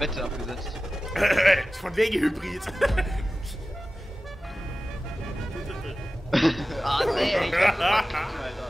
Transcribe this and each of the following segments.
Wette abgesetzt. Von wegen Hybrid. ah, nee, ich Alter.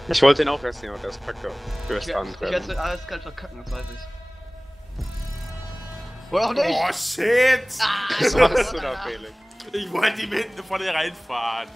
Ich wollte den auch erst nehmen, aber der ist kacke. Für Ich das werde mit alles kalt verkacken, das weiß ich. Oder auch nicht! Oh shit! Was machst du da, Felix? Ich wollte ihm hinten vorne reinfahren.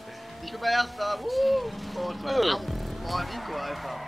Ich bin mein Erster! Uh! Und mein Oh. Au. Boah, Nico, Alter.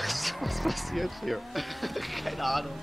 Was passiert hier? Keine Ahnung.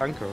Danke.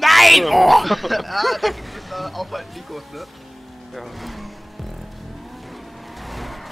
Nein! Oh! ah, da gibt es äh, Aufhalten Nikos, ne?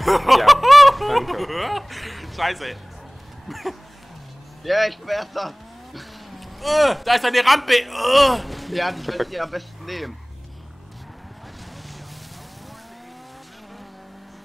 Ja. ja, danke. Scheiße. Ja, ich bin Erster! Äh, da ist eine Rampe. Äh. Ja, die werdet ihr am besten nehmen.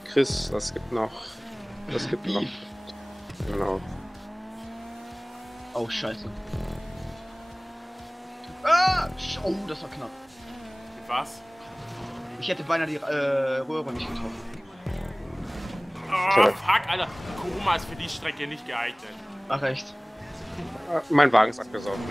Chris, was gibt noch? Was gibt noch? Genau. Oh, scheiße. Ah! Oh, das war knapp. Was? Ich hätte beinahe die äh, Röhre nicht getroffen. Oh, fuck, Alter. Kuruma ist für die Strecke nicht geeignet. Ach, echt. Ah, Mein Wagen ist abgesoffen.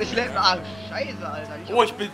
Ich lerne. Ah, scheiße, Alter. Ich, Oh, ich bin.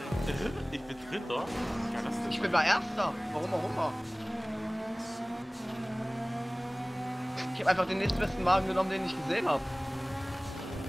Ich bin Dritter. Ja, das ich bin bei Erster. Warum auch immer. Ich habe einfach den nächstbesten Wagen genommen, den ich gesehen habe.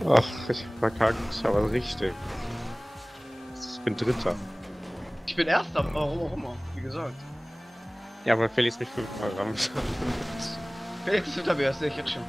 Ach, ich verkackt, aber richtig. Ich bin Dritter. Ich bin Erster. Warum auch immer. Wie gesagt. Ja, aber Felix mich fünfmal rammt. Felix ist hinter mir, das sehe ich jetzt schon.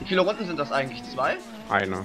Wie viele Runden sind das eigentlich? Zwei? Einer.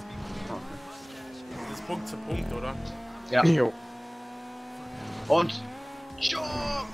Das ist Punkt zu Punkt, oder? Ja. Jo. Und Jump!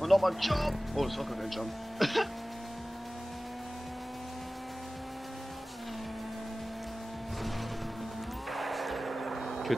Und nochmal Jump! Oh, das war gar kein Jump.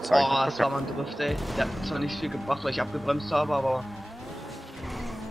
Sagen, Oh, das war mal ein Drift, ey. Der hat zwar nicht viel gebracht, weil ich abgebremst habe, aber.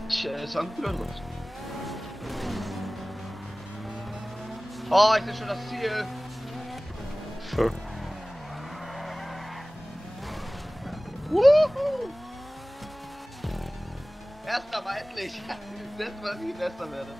Ich, äh, es war ein guter Drift. Oh, ich sehe schon das Ziel. Fuck. Endlich. Letztes Mal, dass ich Erster werde.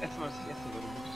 Erstmal, dass ich Erster werde. Gutes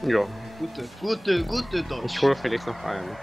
Tor. Ja, Gute, gute, gute Deutsch. ich hole Felix noch einen.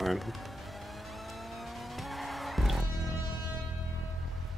Nein.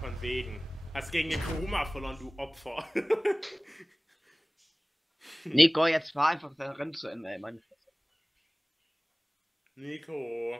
Von wegen. Hast gegen den Kuruma verloren, du Opfer. Nico, jetzt war einfach dein Rennen zu Ende, ey. Meine Fresse. Nico.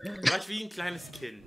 Du warst wie ein kleines Kind.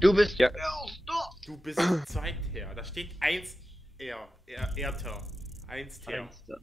Du bist Ja. Erster. Du bist Zweiter. Da steht 1 R. Er, Erter. 1 Ter. Erster.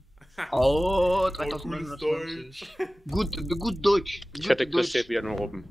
Oh, Oh, gutes 3920. Deutsch. Gut, gut Deutsch. Ich Gut hätte Chris Deutsch. steht wieder nur oben.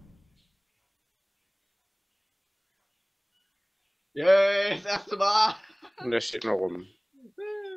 Yay, das erste Mal. Und der steht nur oben.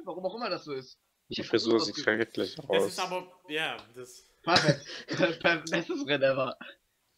Warum auch immer das so ist. Ich Die Frisur das sieht schrecklich Das aus. ist aber, ja, das. Perfekt. Per- Bestes Rennen ever.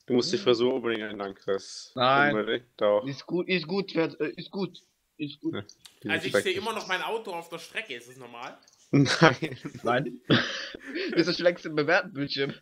Du musst die Frisur unbedingt ändern, Chris. Nein. Unbedingt, doch. Ist gut, ist gut, äh, ist gut. Ist gut. Ja. Also ich sehe immer noch mein Auto auf der Strecke, ist es normal? Nein. Nein. Bist du schon längst im bewährten Bildschirm?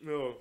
Ja.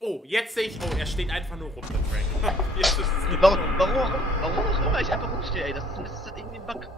Oh, jetzt sehe ich. Oh, er steht einfach nur rum, der Frank. Jetzt ist es Warum, warum, auch immer- warum auch immer ich einfach rumstehe, ey. Das ist, das ist halt irgendwie ein Bug.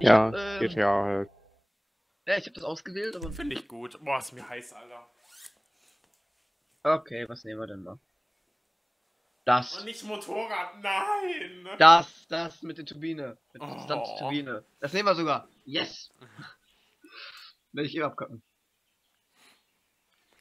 Ich Ja, hab, ähm, GTA halt. Ja, ich hab das ausgewählt, aber. Finde ich gut. Boah, ist mir heiß, Alter. Okay, was nehmen wir denn da? Das. Und nicht Motorrad, nein! Das, das mit der Turbine. Mit der Oh. Distanzturbine. Das nehmen wir sogar. Yes! Will ich eh abkacken.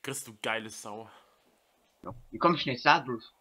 Chris, du geile Sau. Ja. Wie komm ich nicht? Sag bloß.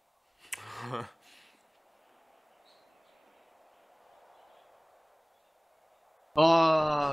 Oh,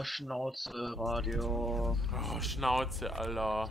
Schnauze, Radio. Oh, Schnauze, Alter.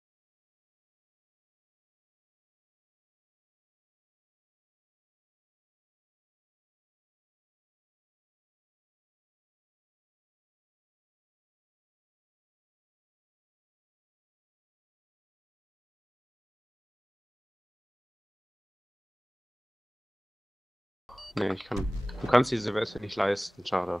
Nee, ich kann. Du kannst diese Weste nicht leisten, schade.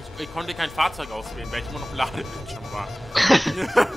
Ich, ich konnte kein Fahrzeug auswählen, weil ich immer noch Ladebildschirm war.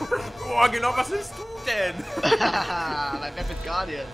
oh, genau, was nimmst du denn? mein Rapid Guardian.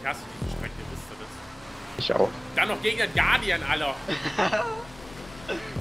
Ich hasse diese Strecke, wisst ihr das? Ich auch. Dann noch gegen den Guardian, Alter.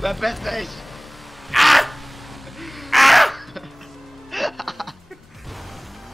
Wer besser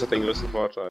hat den größten Vorteil.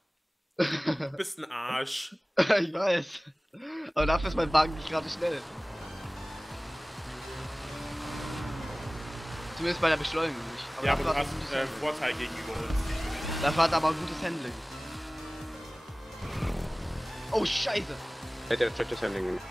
Du bist ein Arsch. ich weiß. Aber dafür ist mein Wagen nicht gerade schnell. Zumindest bei der Beschleunigung nicht. Aber Ja, aber du hast er ein gutes äh. Vorteil gegenüber uns. Dafür hat er aber ein gutes Handling. Oh Scheiße! Hätte der Track das Handling gemacht.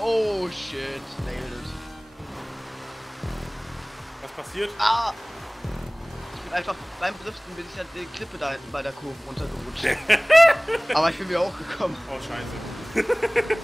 Oh shit, nailed it. Was passiert? Ah! Bin einfach beim Driften bin ich ja die Klippe da hinten bei der Kurve runtergerutscht. aber ich bin wieder hochgekommen. Oh, scheiße.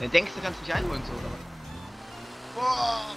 Ja, denkst du, kannst mich einholen so, oder was? Boah!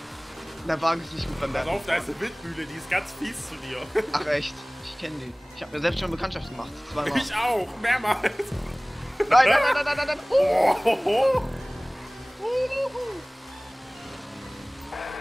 Der Wagen ist nicht gut beim Pass Berg. auf, da ist eine Windmühle, die ist ganz fies zu dir. Ach echt, ich kenne die. Ich habe mir selbst schon Bekanntschaft gemacht. Zweimal. Ich auch, mehrmals. Nein, nein, nein, nein, nein, nein, nein. Oh. Oh, oh,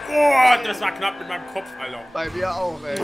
oh, das war knapp mit meinem Kopf, Alter. Bei mir auch, ey.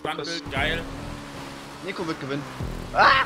Standbild, geil. Nico wird gewinnen. Ah!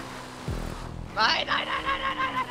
Nein, nein, nein, nein, nein, nein, nein,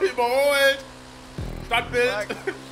nein. Überholt. Standbild.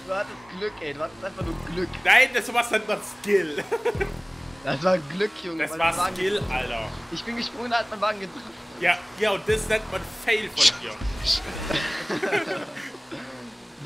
Du hattest Glück, ey. Du hattest einfach nur Glück. Nein, das sowas nennt man Skill. Das war Glück, Junge. Das war Wagen- Skill, Alter. Ich bin gesprungen, da hat mein Wagen gedrückt. Ja, ja, und das nennt man Fail von dir.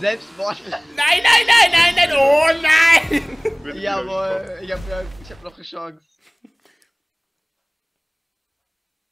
Selbstmord. Nein, nein, nein, nein, nein, oh nein! Jawohl. Ich hab, ich hab noch eine Chance.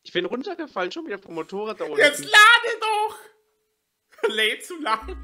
Ich bin runtergefallen, schon wieder vom Motorrad da unten. Jetzt lade doch! Lädt zu lang.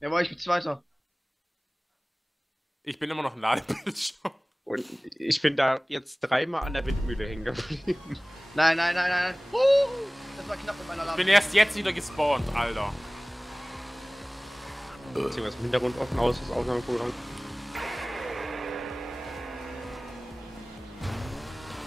Jawohl, ich bin Zweiter. Ich bin immer noch ein Ladebildschirm. Und ich bin da jetzt dreimal an der Windmühle hängen geblieben. Nein, nein, nein, nein. nein. Uh, das war knapp mit meiner Ich Lampe. bin erst jetzt wieder gespawnt, Alter. Beziehungsweise im Hintergrund offen aus, das Aufnahmeprogramm.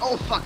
Oh, fuck.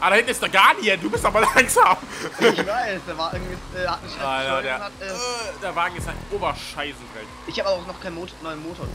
Ah, da hinten ist der Guardian, du bist aber langsam. Ich weiß, der war irgendwie, äh, hat mich Alter, halt der, hat, äh, äh, der Wagen ist ein Oberscheißendreck. Ich habe auch noch keinen Motor, neuen Motor.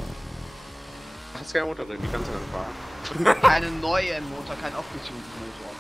Ach, das ist kein Motor drin, die kannst du dann fahren. Keinen neuen Motor, keinen aufgetunten Motor.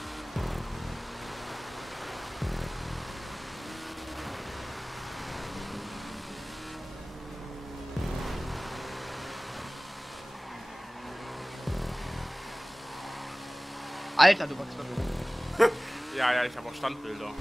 Alter, du wachst verwirrt. Ja, ja, ich habe auch Standbilder.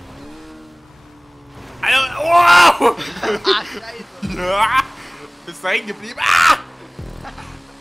Alter, wow! Ah, scheiße. Bist du hängen geblieben? Ah!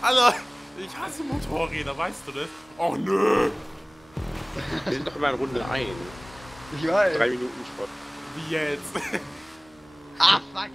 Alter, ich hasse Motorräder, weißt du das? Oh nö! Wir sind doch immer in Runde 1. Ich weiß. Drei Minuten Sport. Wie jetzt? Ah, fuck.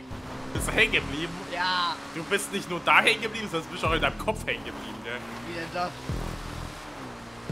Bist du hängen geblieben? Ja, Du bist nicht nur da hängen geblieben, sondern bist auch in deinem Kopf hängen geblieben, ne? wie denn das?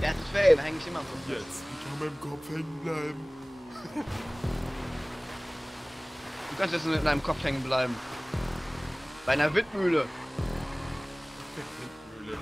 Der ist Fan, da häng ich immer so. Jetzt. Ich kann meinem Kopf hängen bleiben. Du kannst jetzt nur in deinem Kopf hängen bleiben. Bei einer Windmühle. Windmühle.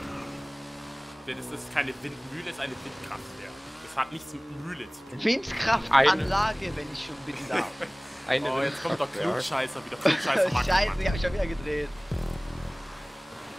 Denn es ist keine Windmühle, es ist eine Windkraftwerk. Das hat nichts mit Mühle zu tun. Windkraftanlage, wenn ich schon bitten darf. Eine Oh, jetzt kommt doch. Klugscheißer wieder. Klugscheißer Scheiße, ich hab mich schon wieder gedreht.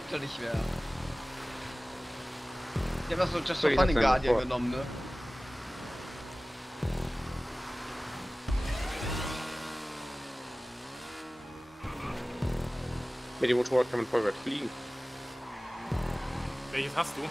Schon nicht mehr. Ich hab das so Just So, Fun in Guardian genommen, ne? Mit dem Motorrad kann man voll weit fliegen. Welches hast du?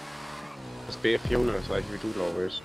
Das BF400, das gleiche wie du, glaube ich.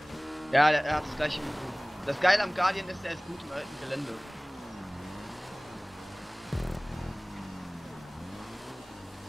Ja, der, er hat das gleiche. wie du. Das Geile am Guardian ist, er ist gut im alten Gelände.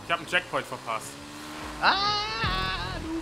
Ich habe einen Checkpoint verpasst. Ah, du.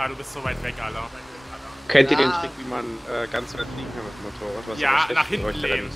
Ah, du bist so weit weg, Alter. Kennt ihr den. Trick, wie man äh, ganz weit fliegen kann mit dem Motorrad? Was Ja, nach hinten lehnen.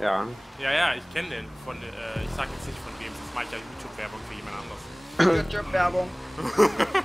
Ja. Ja, ja, ich kenne den. Von, äh, ich sag jetzt nicht von wem, sonst mache ich ja YouTube-Werbung für jemand anders. YouTube-Werbung.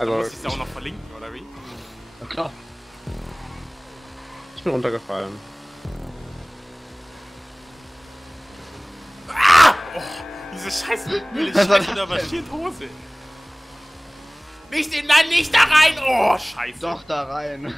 Also, muss ich es auch noch verlinken, oder wie? Na klar. ich bin runtergefallen. Diese scheiß Windmühle, Was war scheiß in der das denn? marschiert Hose. Nicht in, nein, nicht da rein! Oh, scheiße. Doch da rein.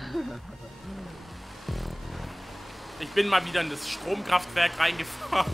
Ich bin mal wieder in das Stromkraftwerk reingefahren.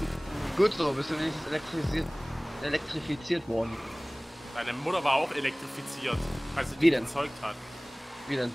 Gut so, bist du wenigstens elektrisiert, elektrifiziert worden. Deine Mutter war auch elektrifiziert, als sie dich gezeugt hat. Wie denn?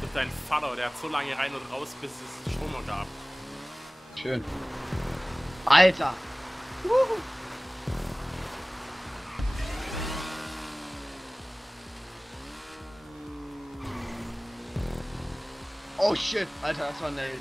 Durch deinen Vater, der hat so lange rein und raus, bis es Strom gab. Schön. Alter! Wuhu. Oh shit, Alter, das war nailed.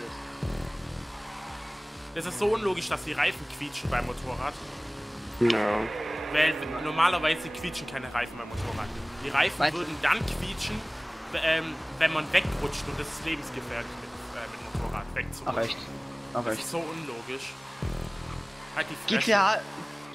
Das ist so unlogisch, dass die Reifen quietschen beim Motorrad. Ja. Weil normalerweise quietschen keine Reifen beim Motorrad. Die Reifen Meinst würden dann quietschen, ähm, wenn man wegrutscht und das ist lebensgefährlich mit, äh, mit Motorrad wegzurutschen. Ach echt. Ach Das echt. ist so unlogisch. Halt die Fresse. GTA.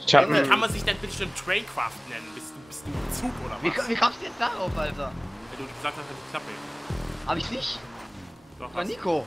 Ich hab Junge, Wie kann man sich denn bitte schon Traincraft nennen? Bist du, bist du im Zug oder Wie, was? wie kommst du jetzt darauf, Alter? Wenn du gesagt hast, halt die Klappe. Hab ich nicht? Doch, War Nico.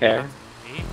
Hä? Nee,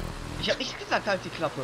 Ich hab nicht gesagt, halt die Klappe.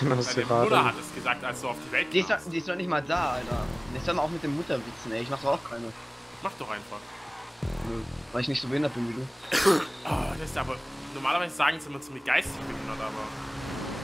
Genau, ist Mutter gerade. hat es gesagt, als du auf die Welt Die ist, kamst. doch, die ist noch nicht mal da, Alter. Jetzt hören wir auch mit dem Mutterwitzen, ey. Ich mach doch auch keine. Mach doch einfach. Nö, Weil ich nicht so behindert bin wie du. Oh, das ist aber... Normalerweise sagen sie immer zu mir geistig behindert, aber...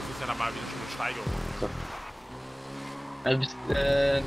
Das ist ja dann mal wieder schon eine Steigerung. Also bist, äh,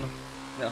ja.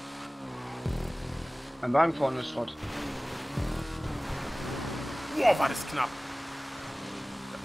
Mein Wagen vorne ist Schrott. Boah, war das knapp.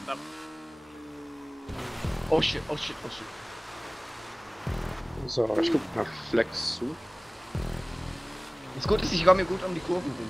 Da, da, Oh shit, oh shit, oh shit. So, ich guck nach Flex zu. Das Gute ist, ich komme mir gut um die Kurven rum.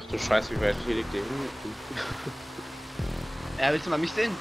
Ach du Scheiße, wie weit hier liegt die hin? Ja, willst du mal mich sehen?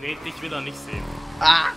nee, dich will er nicht sehen. Ah!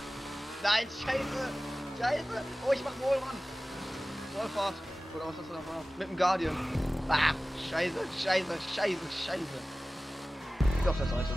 Nein, scheiße! Scheiße! Oh, ich mach wohl, Mann! Vollfahrt! Oder was hast du da vorne? Mit dem Guardian. Ah! Scheiße, scheiße, scheiße, scheiße. Liegt auf der Seite.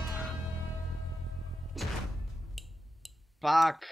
Fuck.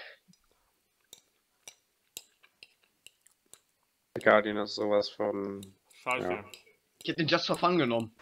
Der Guardian ist sowas von. Scheiße. Ja. Ich hab den Just for Fun genommen.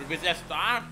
Du bist erst da.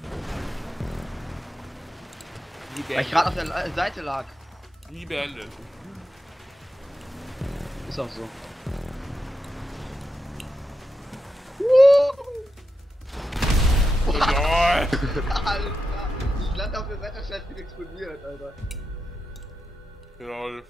Weil ich gerade auf der Seite lag. Nie beendet. Ist auch so. Oh, lol. Alter! Ich lande auf der Seite, das Scheiß explodiert, Alter. Lol.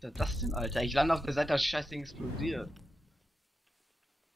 Was ist das denn, Alter? Ich lande auf der Seite, das Scheißding explodiert.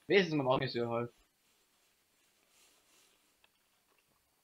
Wenigstens man auch nicht so halt.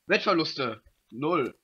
Wettverluste. Null.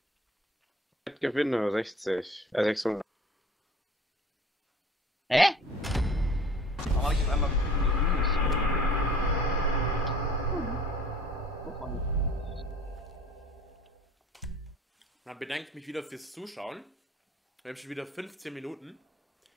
Gewinne 60. Äh, 600. Hä? Warum hab ich auf einmal? Dann bedanke ich mich wieder fürs Zuschauen. Wir haben schon wieder 15 Minuten.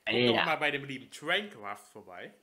Guck doch mal bei dem lieben Traincraft vorbei.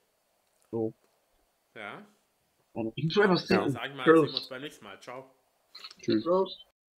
So. Ja. Ich muss einfach Ja. Dann sagen wir, sehen wir uns beim nächsten Mal. Ciao. Tschüss. Prost.